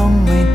จริ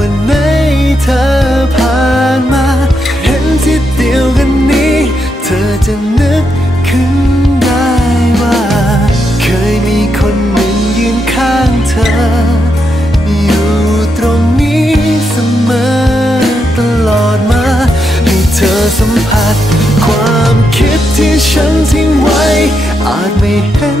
น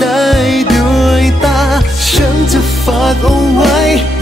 ได้ด้วยตา ฉันจะฝากเอาไว้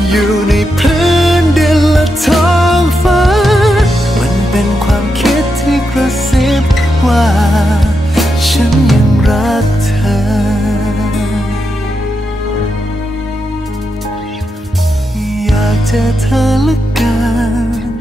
อยู่ในพื้นดินและท้องฟ้า มันเป็นความคิดที่กระซิบว่า ฉันยังรักเธอ อยากเจอเธอลือเกิน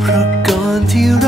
เพราะก่อนที่เรา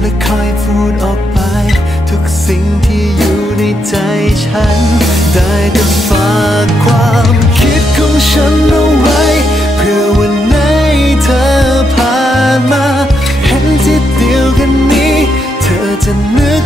และคอยพูดออกไป ทุกสิ่งที่อยู่ในใจฉัน ได้แต่ฝากความคิดของฉันเอาไว้ เพื่อวันไหนเธอผ่านมา เห็นที่เดียวกันนี้ เธอจะนึก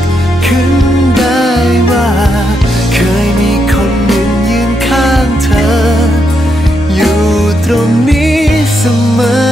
ขึ้นได้ว่า เคยมีคนหนึ่งยืนข้างเธอ อยู่ตรงนี้เสมอ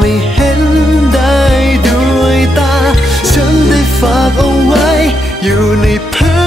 ไม่เห็นได้ด้วยตา ฉันได้ฝากเอาไว้อยู่ในพื้น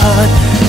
อ